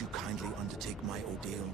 you kindly undertake my ordeal?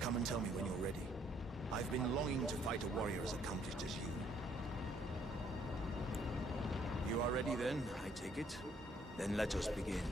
Come and tell me when you're ready. I've been longing to fight a warrior as accomplished as you. You are ready then, I take it? Then let us begin.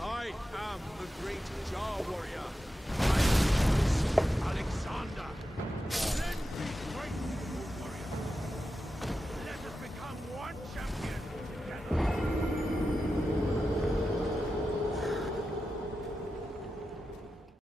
I am the great Jar Warrior.